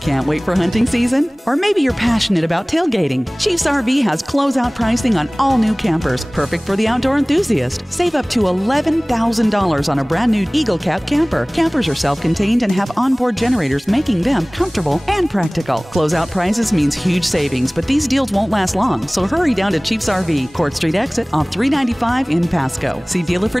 Can't wait for hunting season? Or maybe you're passionate about tailgating. Chiefs RV has closeout pricing on all new campers, perfect for the outdoor enthusiast. Save up to $11,000 on a brand new Eagle Cap camper. Campers are self contained and have onboard generators, making them comfortable and practical. Closeout prices means huge savings, but these deals won't last long, so hurry down to Chiefs RV, Court Street exit off 395 in Pasco. See dealer for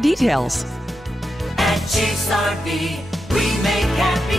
details. At Chiefs RV, we make happy.